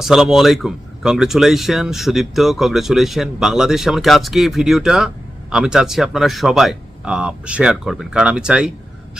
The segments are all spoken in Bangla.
আসসালামু আলাইকুম। Congratulation Sudipta congratulation Bangladesh. এমনকি আজকে এই ভিডিওটা আমি চাচ্ছি আপনারা সবাই শেয়ার করবেন। কারণ আমি চাই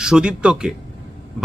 সুদীপ্তকে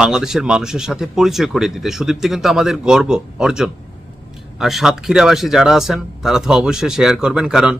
বাংলাদেশের মানুষের সাথে পরিচয় করে দিতে। সুদীপ্ত কিন্তু আমাদের গর্ব অর্জন। আর সাতক্ষীরাবাসী যারা আছেন, তারা তো অবশ্যই শেয়ার করবেন। কারণ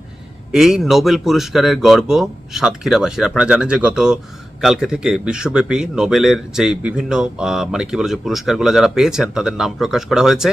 এই নোবেল পুরস্কারের গর্ব সাতক্ষীরাবাসীর আপনারা জানেন যে গত কালকে থেকে বিশ্বব্যাপী নোবেলের যে বিভিন্ন মানে কি বলে যে পুরস্কারগুলো যারা পেয়েছেন, তাদের নাম প্রকাশ করা হয়েছে।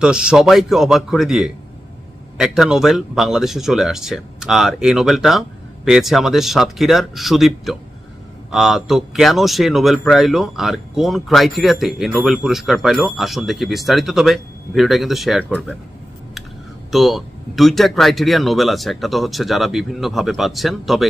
তো সবাইকে অবাক করে দিয়ে একটা নোবেল বাংলাদেশে চলে আসছে। আর এই নোবেলটা পেয়েছে আমাদের সাতক্ষীরার সুদীপ্ত। তো কেন সে নোবেল পাইলো আর কোন ক্রাইটেরিয়াতে এই নোবেল পুরস্কার পাইলো, আসুন দেখি বিস্তারিত, তবে ভিডিওটা কিন্তু শেয়ার করবেন। তো দুইটা ক্রাইটেরিয়া নোবেল আছে, একটা তো হচ্ছে যারা বিভিন্নভাবে পাচ্ছেন, তবে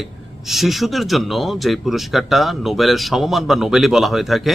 শিশুদের জন্য যে পুরস্কারটা নোবেলের সমমান বা নোবেলই বলা হয়ে থাকে,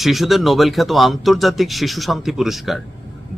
শিশুদের নোবেল খ্যাত আন্তর্জাতিক শিশু শান্তি পুরস্কার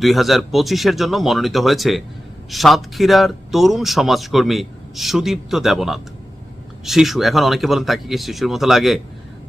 দুই হাজার পঁচিশের জন্য মনোনীত হয়েছে সাতক্ষীরার তরুণ সমাজকর্মী সুদীপ্ত দেবনাথ। শিশু, এখন অনেকে বলেন তাকে কি শিশুর মতো লাগে?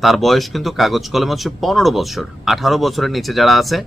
তার বয়স কিন্তু কাগজ কলম হচ্ছে পনেরো বছর। আঠারো বছরের নিচে যারা আছে,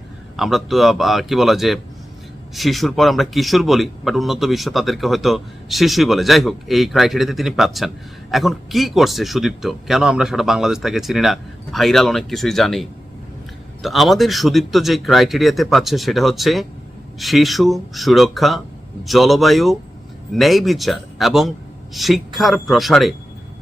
আমরা তো কি বলা যে শিশুর পর আমরা কিশোর বলি বাট উন্নত বিশ্ব তাদেরকে হয়তো শিশুই বলে। যাই হোক, এই ক্রাইটেরিয়াতে তিনি পাচ্ছেন। এখন কি করছে সুদীপ্ত? কেন আমরা সারা বাংলাদেশ তাকে চিনি না? ভাইরাল অনেক কিছুই জানি। তো আমাদের সুদীপ্ত যে ক্রাইটেরিয়াতে পাচ্ছে সেটা হচ্ছে শিশু, সুরক্ষা, জলবায়ু, ন্যায় বিচার এবং শিক্ষার প্রসারে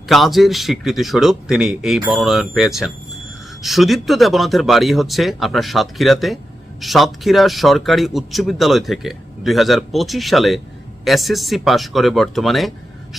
কাজের স্বীকৃতি স্বরূপ তিনি এই মনোনয়ন পেয়েছেন। সুদীপ্ত দেবনাথের বাড়ি হচ্ছে আপনার সাতক্ষীরাতে। সাতক্ষীরা সরকারি উচ্চ বিদ্যালয় থেকে দুই হাজার পঁচিশ সালে এসএসসি পাশ করে বর্তমানে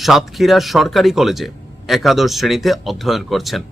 সাতক্ষীরা সরকারি কলেজে একাদশ শ্রেণীতে অধ্যয়ন করছেন।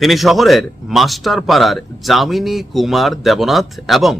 তিনি শহরের মাস্টার পাড়ার যামিনী কুমার দেবনাথ এবং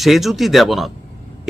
সেজুতি দেবনাথ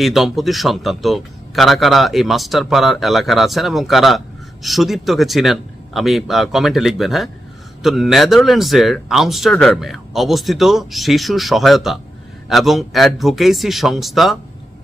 এই দম্পতির সন্তান। তো কারা কারা এই মাস্টার পাড়ার এলাকার আছেন এবং কারা সুদীপ্তকে চিনেন, আমি কমেন্টে লিখবেন হ্যাঁ? তো নেদারল্যান্ডসের আমস্টারডামে অবস্থিত শিশু সহায়তা এবং অ্যাডভোকেসি সংস্থা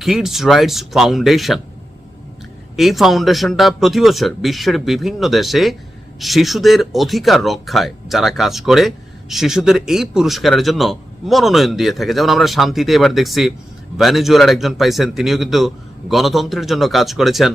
কিডস রাইটস ফাউন্ডেশন। এই ফাউন্ডেশনটা প্রতি বছর বিশ্বের বিভিন্ন দেশে শিশুদের অধিকার রক্ষায় যারা কাজ করে, শিশুদের এই পুরস্কারের জন্য মনোনয়ন দিয়ে থাকে। যেমন আমরা শান্তিতে এবার দেখছি, ভ্যানেজুয়েলার একজন পাইছেন, তিনিও কিন্তু গণতন্ত্রের জন্য কাজ করেছেন।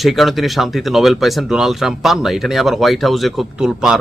সেই কারণে তিনি শান্তিতে নোবেল পাইছেন, ডোনাল্ড ট্রাম্প পান না এটা নিয়ে আবার হোয়াইট হাউসে খুব তুলপার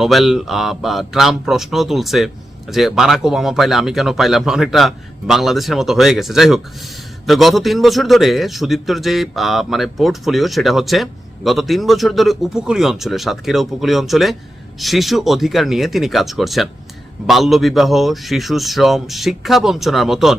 নোবেল ট্রাম্প প্রশ্নও তুলছে যে, বারাক ওবামা পাইলে আমি কেন পাইলাম অনেকটা বাংলাদেশের মতো হয়ে গেছে। যাই হোক, তো গত তিন বছর ধরে সুদীপ্তর যে মানে পোর্টফোলিও, সেটা হচ্ছে গত তিন বছর ধরে উপকূলীয় অঞ্চলে, সাতক্ষীরা উপকূলীয় অঞ্চলে শিশু অধিকার নিয়ে তিনি কাজ করছেন। বাল্যবিবাহ, শিশু শ্রম, শিক্ষা বঞ্চনার মতন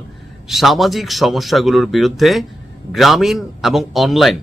সামাজিক সমস্যাগুলোর বিরুদ্ধে গ্রামীণ এবং অনলাইন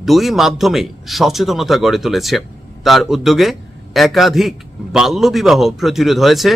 দুই মাধ্যমেই সচেতনতা গড়ে তুলেছে। তার উদ্যোগে একাধিক বাল্যবিবাহ প্রতিরোধ হয়েছে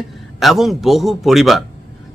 এবং বহু পরিবার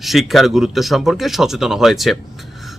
শিক্ষার গুরুত্ব সম্পর্কে সচেতন হয়েছে।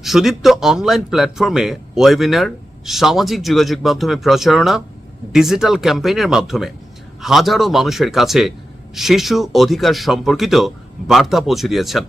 সুদীপ্ত অনলাইন প্ল্যাটফর্মে ওয়েবিনার সামাজিক যোগাযোগ মাধ্যমে প্রচারণা ডিজিটাল ক্যাম্পেইনের মাধ্যমে হাজারো মানুষের কাছে শিশু অধিকার সম্পর্কিত বার্তা পৌঁছে দিয়েছেন।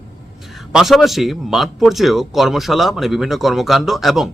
পাশাপাশি মাঠ পর্যায়েও কর্মশালা মানে বিভিন্ন কর্মকাণ্ড এবং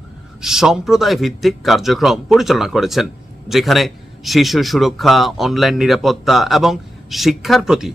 সম্প্রদায় ভিত্তিক কার্যক্রম পরিচালনা করেছেন, যেখানে শিশু সুরক্ষা অনলাইন নিরাপত্তা এবং শিক্ষার প্রতি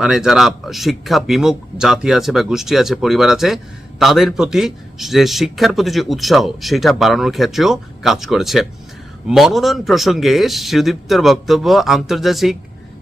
মানে যারা শিক্ষা বিমুখ জাতি আছে বা গোষ্ঠী আছে, পরিবার আছে তাদের প্রতি যে শিক্ষার প্রতি যে উৎসাহ, সেটা বাড়ানোর ক্ষেত্রেও কাজ করেছে। মনোনয়ন প্রসঙ্গে সুদীপ্তর বক্তব্য, আন্তর্জাতিক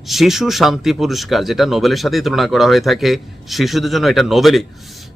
শিশু শান্তি পুরস্কার, যেটা নোবেলের সাথেই তুলনা করা হয়ে থাকে, শিশুদের জন্য এটা নোবেলই।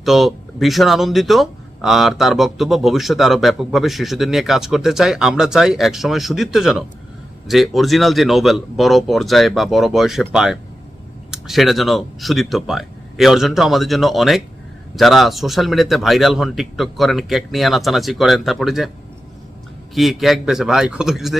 তো ভীষণ আনন্দিত, আর তার বক্তব্য ভবিষ্যতে আরও ব্যাপকভাবে শিশুদের নিয়ে কাজ করতে চাই। আমরা চাই একসময় সুদীপ্ত যেন যে অরিজিনাল যে নোবেল বড় পর্যায়ে বা বড় বয়সে পায়, সেটা যেন সুদীপ্ত পায়। এই অর্জনটা আমাদের জন্য অনেক। যারা সোশ্যাল মিডিয়াতে ভাইরাল হন, টিকটক করেন, কেক নিয়ে নাচানাচি করেন, তারপরে যে কি কেক বেছে ভাই, কত কিছু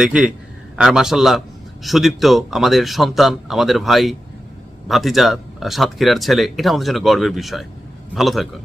দেখি আর মাসাল্লাহ সুদীপ্ত, আমাদের সন্তান, আমাদের ভাই, ভাতিজা, সাতক্ষীরার ছেলে, এটা আমাদের জন্য গর্বের বিষয়। ভালো থাকুন।